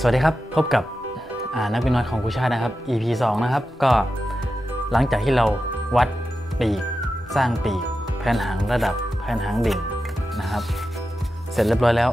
สวัสดีครับ พบกับนักบินน้อยของกุชาตินะครับ EP 2 นะครับ ก็หลังจากที่เราวัดปีก สร้างปีก แผ่นหางระดับแผ่นหางดิ่งนะครับ เสร็จเรียบร้อยแล้ว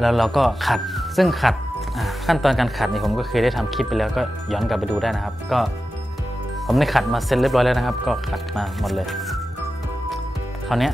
แล้วเราก็ขัดซึ่งขัดขั้นตอนการขัดนี่ผมก็เคยได้ทำคลิปไปแล้วก็ย้อนกลับไปดูได้นะครับ ก็ผมได้ขัดมาเสร็จเรียบร้อยแล้วนะครับ ก็ขัดมาหมดเลยคราวนี้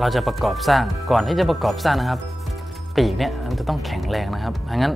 เราจะประกอบสร้างก่อนที่จะประกอบสร้างนะครับ ปีกเนี่ยมันจะต้องแข็งแรงนะครับงั้น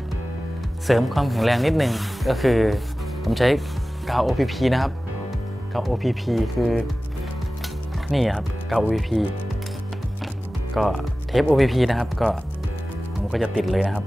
เสริมความแข็งแรงนิดนึงก็คือผมใช้กาว OPP นะครับกาว OPP คือนี่ครับกาว OPP ก็เทป OPP นะครับ ก็ผมก็จะติดเลยนะครับ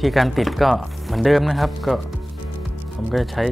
ที่การติดก็เหมือนเดิมนะครับ ก็ผมก็จะใช้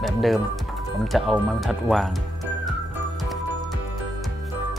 แบบเดิม ผมจะเอาไม้บรรทัดวาง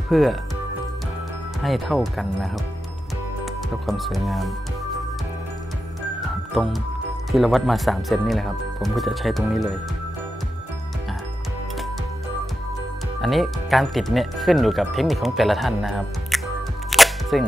เพื่อให้เท่ากันนะครับื่อความสวยงาม ตรงที่เราวัดมา 3 เซนนี่แหละครับ ผมก็จะใช้ตรงนี้เลยอันนี้การติดเนี่ยขึ้นอยู่กับเทคนิคของแต่ละท่านนะครับ ซึ่ง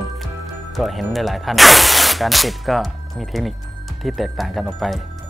ก็เห็นได้หลายท่าน การติดก็มีเทคนิคที่แตกต่างกันออกไป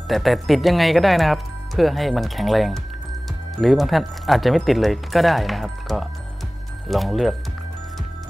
แต่แต่ติดยังไงก็ได้นะครับ เพื่อให้มันแข็งแรง หรือบางท่านอาจจะไม่ติดเลยก็ได้นะครับ ก็ลองเลือก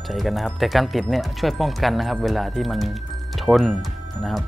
ใจกันนะครับ แต่การติดเนี่ยช่วยป้องกันนะครับ เวลาที่มันชนนะครับ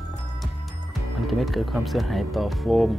มันจะไม่เกิดความเสียหายต่อโฟม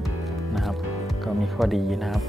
นะครับ ก็มีข้อดีนะครับ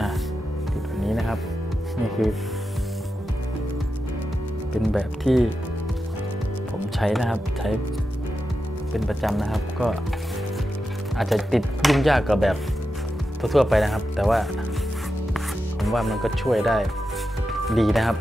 อะติดแบบนี้นะครับ นี่คือ เป็นแบบที่ผมใช้นะครับใช้เป็นประจำนะครับ ก็อาจจะติดยุ่งยากกว่าแบบทั่วๆไปนะครับ แต่ว่าผมว่ามันก็ช่วยได้ดีนะครับ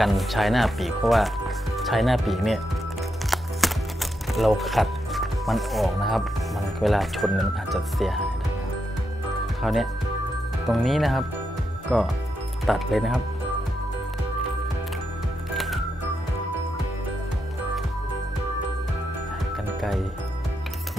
กันใช้หน้าปีกเพราะว่าใช้หน้าปีกเนี่ยเราขัดมันออกนะครับ มันเวลาชนเนี่ยมันอาจจะเสียหายได้นะคราวนี้ตรงนี้นะครับก็ตัดเลยนะครับ กันไก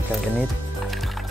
กันไกนนี้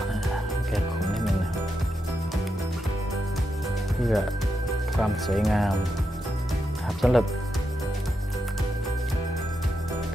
อ่ากันไกรคมนิดนึงนะครับเพื่อความสวยงามครับสำหรับ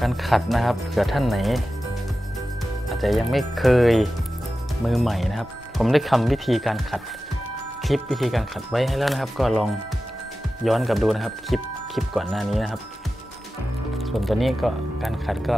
การขัดนะครับเผื่อท่านไหน อาจจะยังไม่เคยมือใหม่นะครับ ผมได้คำวิธีการขัดคลิปวิธีการขัดไว้ให้แล้วนะครับ ก็ลองย้อนกลับดูนะครับคลิปคลิปก่อนหน้านี้นะครับ ส่วนตัวนี้ก็การขัดก็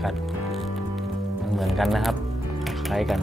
ขัดมันเหมือนกันนะครับคล้ายกัน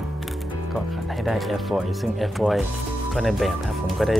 ก็ขัดให้ได้ air foil ซึ่ง air foil ก็ในแบบนะครับ ผมก็ได้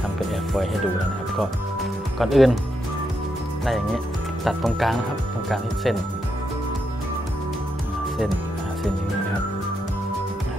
ทำเป็น air foil ให้ดูแล้วนะครับ ก็ก่อนอื่นได้อย่างนี้ ตัดตรงกลางนะครับ ตรงกลางที่เส้น เส้นเส้นอย่างนี้นะครับ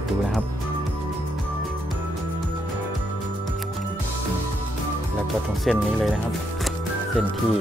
ดูนะครับ แล้วก็ตรงเส้นนี้เลยนะครับ เส้นที่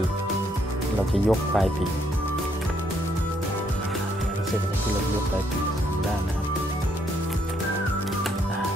เราจะยกปลายปีกเส้นที่เราจะยกปลายปีกสด้านนะครับ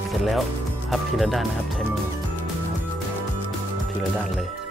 เสร็จแล้วพับทีละด้านนะครับใช้มือทีละด้านเลย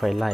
ค่อยๆไล่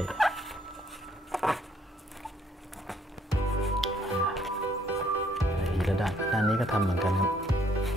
อ่าทีละด้านด้านนี้ก็ทำเหมือนกันครับ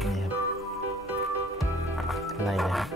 นี่ครับไล่เลยครับ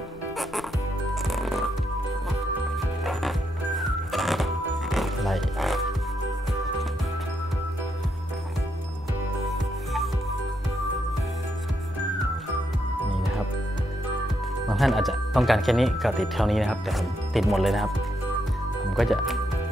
ไล่นี่นะครับบางท่านอาจจะต้องการแค่นี้ก็ติดเท่านี้นะครับแต่ผมติดหมดเลยนะครับ ก็จะ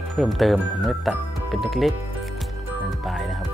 เพิ่มเติมผมก็ตัดเป็นเล็กๆลงไปนะครับ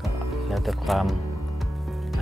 ก็แล้วแต่ความ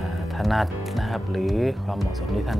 าถนัดนะครับ หรือความเหมาะสมที่ท่าน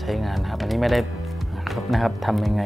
ใช้งานนะครับ อันนี้ไม่ได้ครับนะครับทำยังไง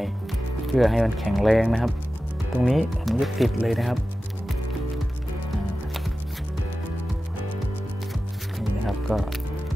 เพื่อให้มันแข็งแรงนะครับ ตรงนี้ผมจะติดเลยนะครับนี่นะครับก็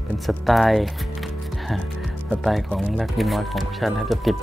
เป็นสไตล์สไตล์ของนักบินน้อยของผู้ชันนะครับจะติด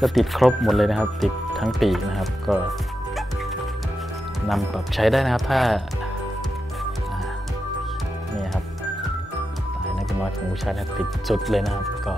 ก็ติดครบหมดเลยนะครับ ติดทั้งปีกนะครับ ก็นำปรับใช้ได้นะครับ ถ้านี่ครับตล์นักบินน้อยของผู้ชันนะติดสุดเลยนะครับ ก็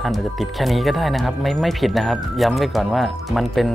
ท่านอาจจะติดแค่นี้ก็ได้นะครับ ไม่ไม่ผิดนะครับ ย้ำไว้ก่อนว่ามันเป็น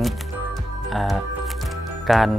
การ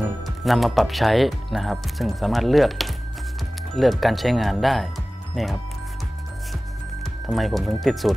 นำมาปรับใช้นะครับ ซึ่งสามารถเลือกเลือกการใช้งานได้นี่ครับทำไมผมถึงติดสุด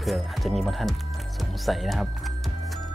เผื่ออาจจะมีบางท่านสงสัยนะครับ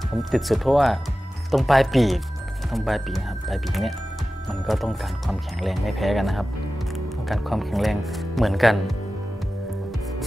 ผมติดสุดเพราะว่าตรงปลายปีกตรงปลายปีกนะครับปลายปีกเนี่ยมันก็ต้องการความแข็งแรงไม่แพ้กันนะครับ ต้องการความแข็งแรงเหมือนกัน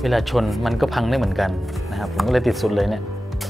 เวลาชนมันก็พังได้เหมือนกันนะครับ ผมก็เลยติดสุดเลยเนี่ย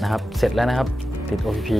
นะครับ เสร็จแล้วนะครับ ติด OPP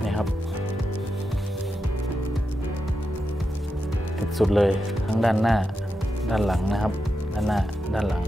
เนี่ยครับ ติดสุดเลยทั้งด้านหน้าด้านหลังนะครับ ด้านหน้าด้านหลัง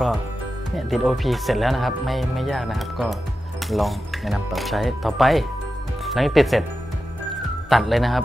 ก็เนี่ยติด OP เสร็จแล้วนะครับ ไม่ไม่ยากนะครับ ก็ลองแนะนำปรับใช้ต่อไปหลังจากติดเสร็จตัดเลยนะครับ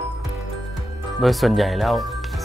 โดยส่วนใหญ่แล้ว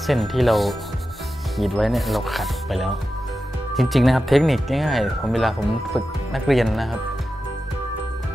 เส้นที่เราขีดไว้เนี่ยเราขัดไปแล้ว จริง ๆ นะครับ เทคนิคง่ายๆผมเวลาผมฝึกนักเรียนนะครับ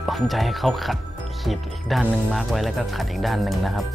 ผมจะให้เขาขัดขีดอีกด้านหนึ่ง mark ไว้แล้วก็ขัดอีกด้านหนึ่งนะครับ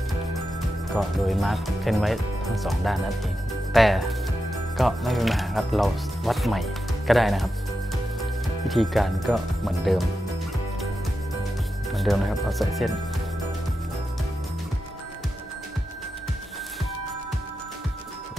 ก็โดย mark เส้นไว้ทั้งสองด้านนั่นเองแต่ก็ไม่เป็นปัญหาครับเราวัดใหม่ ก็ได้นะครับ วิธีการก็เหมือนเดิม เหมือนเดิมนะครับเอาใส่เส้น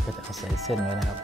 ก็จะเอาใส่เส้นไว้นะครับ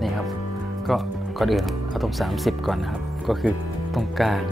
นี่ครับก็ก่อนอื่นเอาตรง 30 ก่อนนะครับ ก็คือตรงกลาง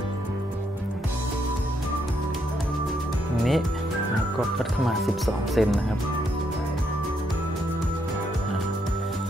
ตรงนี้นะก็วัดเข้ามา 12 เซนนะครับ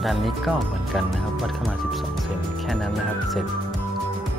ด้านนี้ก็เหมือนกันนะครับวัดเข้ามา 12 เซนแค่นั้นนะครับเสร็จ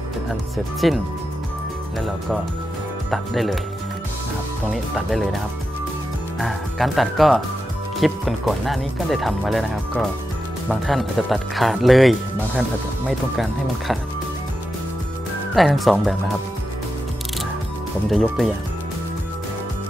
เป็นอันเสร็จสิ้น แล้วเราก็ตัดได้เลยนะครับตรงนี้ตัดได้เลยนะครับการตัดก็คลิปก่อนๆหน้านี้ก็ได้ทำมาแล้วนะครับ ก็บางท่านอาจจะตัดขาดเลย บางท่านอาจจะไม่ต้องการให้มันขาดได้ทั้งสองแบบนะครับ ผมจะยกตัวอย่าง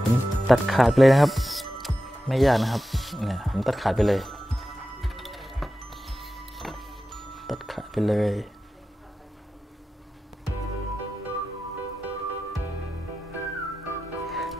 ผมตัดขาดไปเลยนะครับ ไม่ยากนะครับ เนี่ยผมตัดขาดไปเลย ตัดขาดไปเลย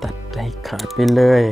ตัดให้ขาดไปเลย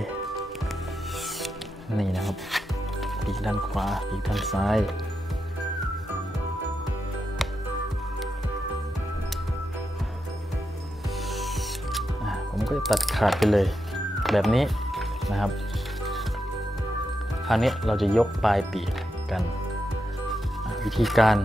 นี่นะครับปีกด้านขวาปีกด้านซ้ายผมก็จะตัดขาดไปเลย แบบนี้นะครับ คราวนี้เราจะยกปลายปีกกัน วิธีการ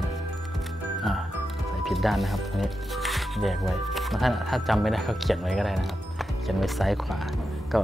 ใส่ผิดด้านนะครับอันนี้แยกไว้บางท่านถ้าจำไม่ได้ก็เขียนไว้ก็ได้นะครับ เขียนไว้ซ้ายขวา ก็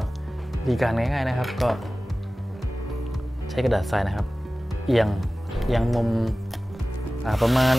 วิธีการง่ายๆนะครับ ก็ ใช้กระดาษทรายนะครับ เอียงเอียงมุมประมาณ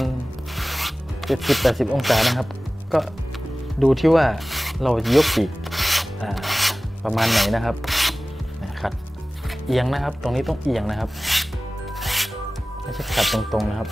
70-80 องศานะครับ ก็ดูที่ว่าเรายกปีกอ่ประมาณไหนนะครับนะครับเอียงนะครับ ตรงนี้ต้องเอียงนะครับ ใช่ขัดตรงๆนะครับ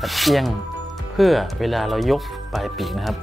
ขัดเอียงเพื่อเวลาเรายกปลายปีกนะครับ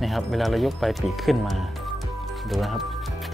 นี่ครับ เวลาเรายกปลายปีกขึ้นมาดูนะครับ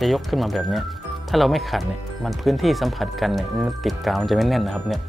จะยกขึ้นมาแบบนี้ถ้าเราไม่ขัดเนี่ยมันพื้นที่สัมผัสกันเนี่ยมันติดกาวมันจะไม่แน่นนะครับเนี่ย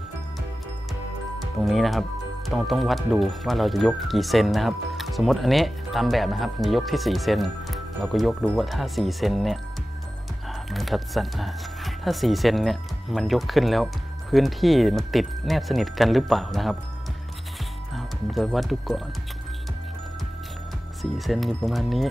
ตรงนี้นะครับต้องต้องวัดดูว่าเราจะยกกี่เซนนะครับ สมมติอันนี้ตามแบบนะครับมียกที่ 4 เซนเราก็ยกดูว่าถ้า 4 เซนเนี่ยมันทัดสันอ่าถ้า 4 เซนเนี่ยมันยกขึ้นแล้ว พื้นที่มันติดแนบสนิทกันหรือเปล่านะครับ ผมจะวัดดูก่อน4เซนอยู่ประมาณนี้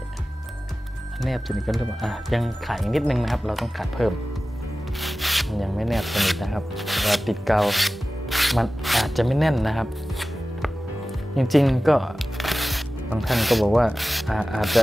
แนบสนิทกันหรือเปล่าอะยังขาดอีกนิดนึงนะครับ เราต้องขัดเพิ่ม มันยังไม่แนบสนิทนะครับเวลาติดเกามันอาจจะไม่แน่นนะครับ จริงๆก็บางท่านก็บอกว่าอาอาจจะ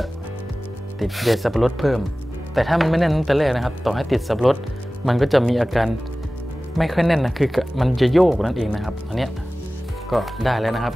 ติดเดสับปะรดเพิ่ม แต่ถ้ามันไม่แน่นตั้งแต่แรกนะครับ ต่อให้ติดสับปะรดมันก็จะมีอาการ ไม่ค่อยแน่นนะคือมันจะโยกนั่นเองนะครับอันเนี้ยก็ได้แล้วนะครับ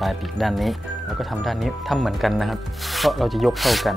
ปลายปีกด้านนี้ แล้วก็ทำด้านนี้ทำเหมือนกันนะครับ เพราะเราจะยกเท่ากัน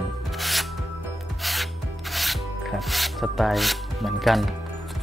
ครับสไตล์เหมือนกัน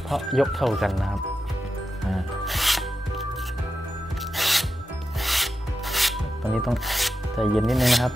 เพราะยกเท่ากันนะครับอตอนนี้ต้องใจเย็นนิดนึงนะครับ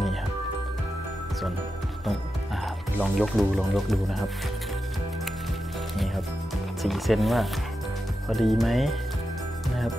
นี่ครับส่วนต้องอลองยกดูลองยกดูนะครับ 4เซนว่าพอดีไหมนะครับ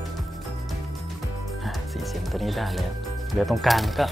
สี่เซนตัวนี้ได้แล้วเหลือตรงกลางก็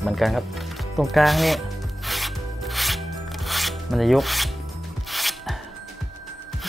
เหมือนกันครับ ตรงกลางนี่มันจะยก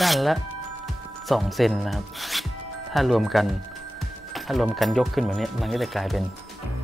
ด้านละ2เซนนะครับ ถ้ารวมกัน ถ้ารวมกันยกขึ้นแบบนี้ มันก็จะกลายเป็น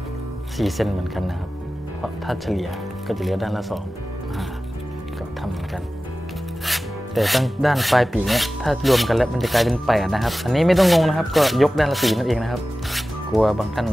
4เซนเหมือนกันนะครับ เพราะถ้าเฉลี่ยก็จะเหลือด้านละ2อ่าก็ทำเหมือนกัน แต่ตั้งด้านปลายปีกเนี่ยถ้ารวมกันแล้วมันจะกลายเป็น8นะครับ อันนี้ไม่ต้องงงนะครับ ก็ยกด้านละ4นั่นเองนะครับ กลัวบางท่าน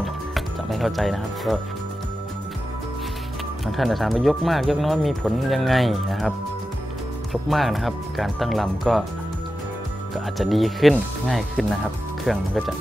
จะไม่เข้าใจนะครับ ก็บางท่านอาจะถามว่ายกมาก ยกน้อยมีผลยังไงนะครับ ยกมากนะครับ การตั้งลำก็ก็อาจจะดีขึ้นง่ายขึ้นนะครับ เครื่องมันก็จะ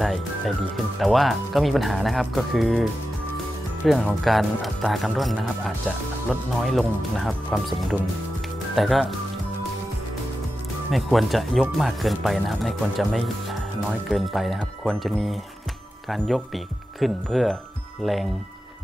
ได้ได้ดีขึ้น แต่ว่าก็มีปัญหานะครับก็คือ เรื่องของการอัตราการร่อนนะครับ อาจจะลดน้อยลงนะครับ ความสมดุล แต่ก็ ไม่ควรจะยกมากเกินไปนะครับ ไม่ควรจะไม่น้อยเกินไปนะครับ ควรจะมีการยกปีกขึ้นเพื่อแรง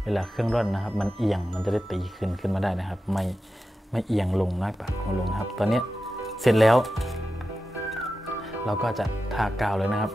เวลาเครื่องร่อนนะครับ มันเอียงมันจะได้ตีขึ้นขึ้นมาได้นะครับ ไม่ไม่เอียงลงน้อยปากของลงนะครับ ตอนนี้เสร็จแล้ว เราก็จะทากาวเลยนะครับ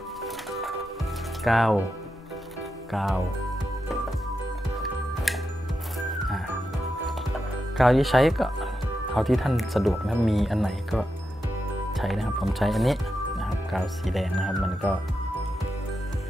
กาวกาวกาวที่ใช้ก็เอาที่ท่านสะดวกนะมีอันไหนก็ ใช้นะครับ ผมใช้อันนี้นะครับกาวสีแดงนะครับ มันก็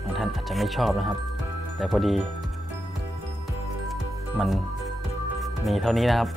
บางท่านอาจจะไม่ชอบนะครับ แต่พอดี มันมีเท่านี้นะครับ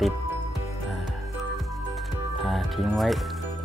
ติดทาทิ้งไว้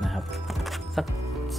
นะครับ สัก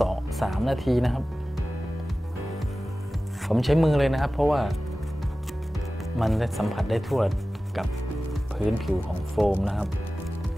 สองสามนาทีนะครับ ผมใช้มือเลยนะครับ เพราะว่ามันได้สัมผัสได้ทั่วกับพื้นผิวของโฟมนะครับ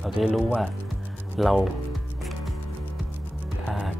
เราจะได้รู้ว่าเรา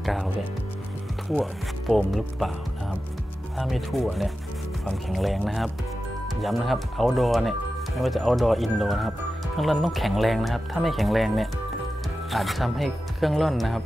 กาวเนี่ยทั่วโฟมหรือเปล่านะครับ ถ้าไม่ทั่วเนี่ยความแข็งแรงนะครับ ย้ำนะครับ outdoor เนี่ยไม่ว่าจะ outdoor indoor นะครับเครื่องร่อนต้องแข็งแรงนะครับ ถ้าไม่แข็งแรงเนี่ยอาจจะทำให้เครื่องร่อนนะครับ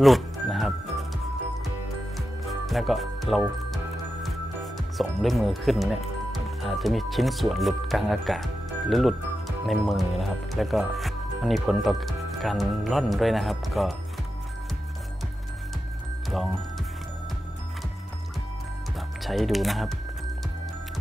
หลุดนะครับ แล้วก็เราส่งด้วยมือขึ้นเนี่ยอาจจะมีชิ้นส่วนหลุดกลางอากาศ หรือหลุดในมือนะครับ แล้วก็มันมีผลต่อ การร่อนด้วยนะครับก็ลองปรับใช้ดูนะครับ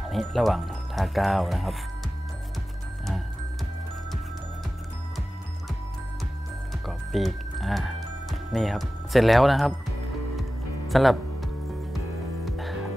อันนี้ระหว่างทากาวนะครับกรอบปีกอ่านี่ครับ เสร็จแล้วนะครับสำหรับ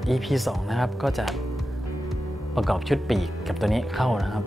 EP 2 นะครับก็จะประกอบชุดปีกกับตัวนี้เข้านะครับ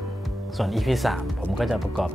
ส่วน EP 3 ผมก็จะประกอบ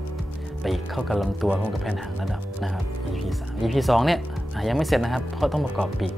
ปีกเข้ากับลำตัวเข้ากับแผ่นหางระดับนะครับ EP 3 EP 2เนี่ยยังไม่เสร็จนะครับ เพราะต้องประกอบปีก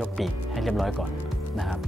ยกปีกให้เรียบร้อยก่อนนะครับ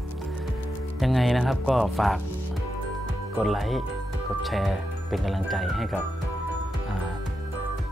ยังไงนะครับก็ฝากกดไลค์กดแชร์เป็นกำลังใจให้กับ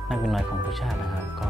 นักบินน้อยของครูชาตินะครับ ก็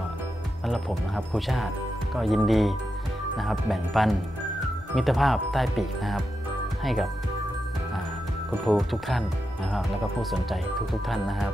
สำหรับผมนะครับครูชาติก็ยินดีนะครับ แบ่งปันมิตรภาพใต้ปีกนะครับ ให้กับคุณครูทุกท่านนะครับ แล้วก็ผู้สนใจทุกๆทท่านนะครับ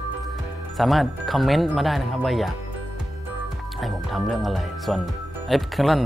สามารถคอมเมนต์มาได้นะครับว่าอยากให้ผมทำเรื่องอะไร ส่วนไอ้เครื่องรั่น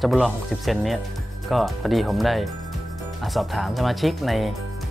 จับลอ60 เซนเนี้ยก็พอดีผมได้อสอบถามสมาชิกใน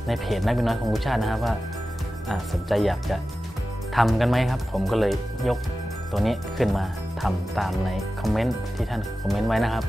ในเพจนักบินน้อยของกุชาตินะครับว่าอ่าสนใจอยากจะทำกันไหมครับ ผมก็เลยยกตัวนี้ขึ้นมาทำตามในคอมเมนต์ที่ท่านคอมเมนต์ไว้นะครับ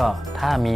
ก็ถ้ามี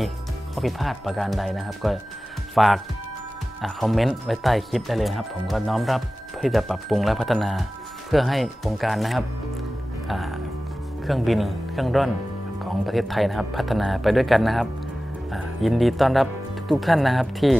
ข้อผิดพลาดประการใดนะครับ ก็ฝากคอมเมนต์ไว้ใต้คลิปได้เลยนะครับ ผมก็น้อมรับเพื่อจะปรับปรุงและพัฒนา เพื่อให้วงการนะครับเครื่องบินเครื่องร่อนของประเทศไทยนะครับ พัฒนาไปด้วยกันนะครับยินดีต้อนรับทุกท่านนะครับที่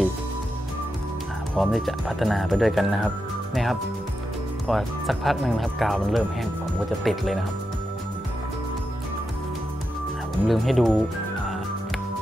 พร้อมที่จะพัฒนาไปด้วยกันนะครับนี่ครับพอสักพักหนึ่งนะครับกาวมันเริ่มแห้งผมก็จะติดเลยนะครับ ผมลืมให้ดู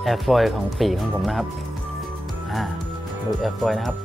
airfoil ของปีกของผมนะครับดู airfoil นะครับ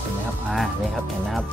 เห็นไหมครับอ่านี่ครับเห็นนะครับ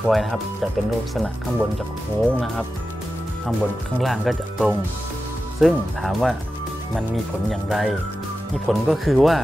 ฟอยนะครับ จะเป็นรูปลักษณะข้างบนจะโค้งนะครับ ข้างบนข้างล่างก็จะตรง ซึ่งถามว่ามันมีผลอย่างไร มีผลก็คือว่า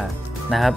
นะครับ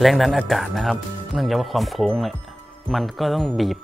แรงดันอากาศนะครับ เนื่องจากว่าความโค้งเนี่ยมันก็ต้องบีบ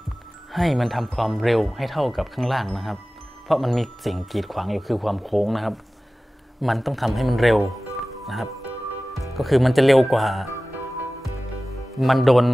ให้มันทำความเร็วให้เท่ากับข้างล่างนะครับ เพราะมันมีสิ่งกีดขวางอยู่คือความโค้งนะครับ มันต้องทำให้มันเร็วนะครับ ก็คือมันจะเร็วกว่า มันโดน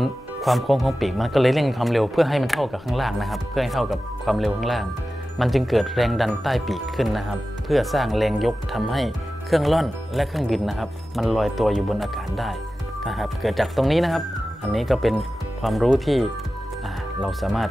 ความโค้งของปีกมันก็เลยเร่งความเร็วเพื่อให้มันเท่ากับข้างล่างนะครับ เพื่อให้เท่ากับความเร็วข้างล่าง มันจึงเกิดแรงดันใต้ปีกขึ้นนะครับ เพื่อสร้างแรงยกทำให้เครื่องล่อนและเครื่องบินนะครับ มันลอยตัวอยู่บนอากาศได้นะครับ เกิดจากตรงนี้นะครับ อันนี้ก็เป็นความรู้ที่เราสามารถ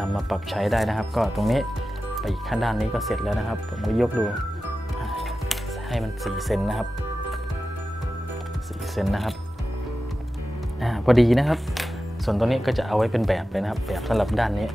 นำมาปรับใช้ได้นะครับ ก็ตรงนี้ไปอีกขั้นด้านนี้ก็เสร็จแล้วนะครับ ผมก็ยกดูให้มัน4เซนนะครับ4เซนนะครับอ่าพอดีนะครับ ส่วนตัวนี้ก็จะเอาไว้เป็นแบบเลยนะครับ แบบสำหรับด้านนี้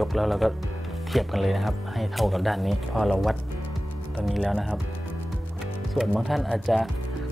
ยกแล้วเราก็เทียบกันเลยนะครับ ให้เท่ากับด้านนี้พราะเราวัดตัวนี้แล้วนะครับ ส่วนบางท่านอาจจะ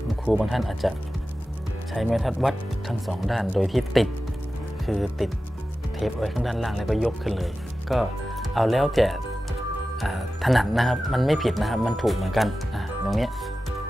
คุณครูบางท่านอาจจะใช้ไม้ทัดวัดทั้งสองด้าน โดยที่ติดคือติดเทปไว้ข้างด้านล่างแล้วก็ยกขึ้นเลย ก็เอาแล้วแต่ถนัดนะครับ มันไม่ผิดนะครับ มันถูกเหมือนกันตรงนี้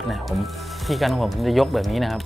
นะผมที่การของผมจะยกแบบนี้นะครับ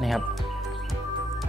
นี่ครับ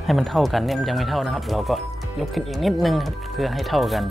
ให้มันเท่ากันเนี่ยมันยังไม่เท่านะครับ เราก็ยกขึ้นอีกนิดนึงครับเพื่อให้เท่ากัน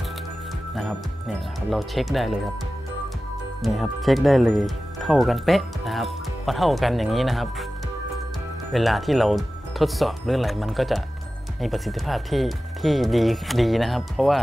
นะครับเนี่ยครับเราเช็คได้เลยครับนี่ครับเช็คได้เลยเท่ากันเป๊ะนะครับพอเท่ากันอย่างนี้นะครับ เวลาที่เราทดสอบหรืออะไรมันก็จะมีประสิทธิภาพที่ที่ดีดีนะครับ เพราะว่า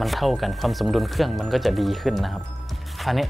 มันเท่ากันความสมดุลเครื่องมันก็จะดีขึ้นนะครับคราวนี้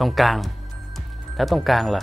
ตรงกลาง แล้วตรงกลางล่ะ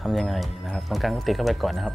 ทำยังไงนะครับ ตรงกลางก็ติดเข้าไปก่อนนะครับ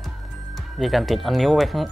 วิธีการติดเอานิ้วไว้ข้าง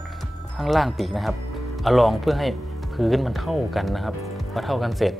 ข้างล่างปีกนะครับเอารองเพื่อให้พื้นมันเท่ากันนะครับพอเท่ากันเสร็จ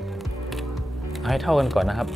เอาให้เท่ากันก่อนนะครับ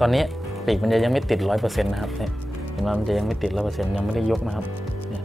ตอนนี้ปีกมันจะยังไม่ติดร้อยเปอร์เซ็นต์นะครับเนี่ยเห็นไหมมันจะยังไม่ติดร้อยเปอร์เซ็นต์ยังไม่ได้ยกนะครับเนี่ย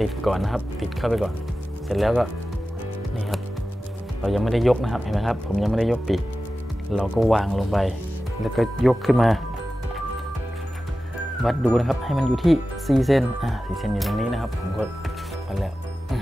ติดก่อนนะครับ ติดเข้าไปก่อน เสร็จแล้วก็นี่ครับ เรายังไม่ได้ยกนะครับเห็นไหมครับ ผมยังไม่ได้ยกปีก เราก็วางลงไป แล้วก็ยกขึ้นมา วัดดูนะครับ ให้มันอยู่ที่ 4 เซนอ่า4เซนอยู่ตรงนี้นะครับ ผมก็วัดแล้วอ่า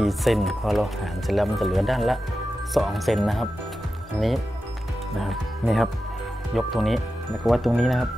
4เซนพอเราหารเสร็จแล้วมันจะเหลือด้านละ 2 เซนนะครับ อันนี้นะครับนี่ครับ ยกตรงนี้แล้วก็วัดตรงนี้นะครับ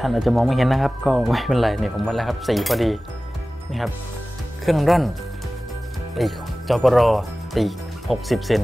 ท่านอาจจะมองไม่เห็นนะครับ ก็ไม่เป็นไรเนี่ยผมวัดแล้วครับสี่พอดีนี่ครับ เครื่องร่อนปีกจปรปีก60 เซน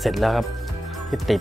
เสร็จแล้วครับที่ติด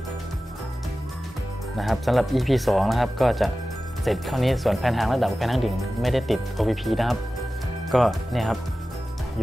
นะครับสำหรับ EP 2 นะครับ ก็จะเสร็จเท่านี้ส่วนแผ่นหางระดับแผ่นหางดิ่งไม่ได้ติด OPP นะครับ ก็เนี่ยครับ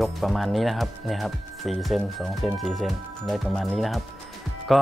ยกประมาณนี้นะครับเนี่ยครับ4เซน2เซน4เซนได้ประมาณนี้นะครับ ก็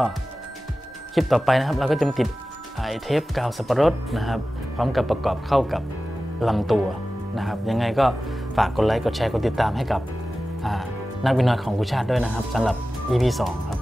คลิปต่อไปนะครับ เราก็จะมาติดไอเทปกาวสับปะรดนะครับ พร้อมกับประกอบเข้ากับลำตัวนะครับ ยังไงก็ฝากกดไลค์กดแชร์กดติดตามให้กับนักบินน้อยของกุชาติด้วยนะครับสำหรับ EP 2 ครับ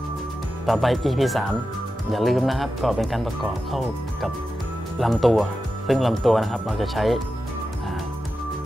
ต่อไป EP 3 อย่าลืมนะครับก็เป็นการประกอบเข้ากับลำตัว ซึ่งลำตัวนะครับเราจะใช้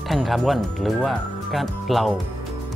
แท่งคาร์บอนหรือว่าก้านเรา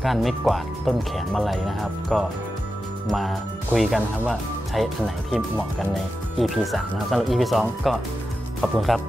ก้านไม่กวาดต้นแขนอะไรนะครับ ก็มาคุยกันครับว่าใช้อันไหนที่เหมาะกันใน EP 3 นะครับสำหรับ EP 2 ก็ขอบคุณครับ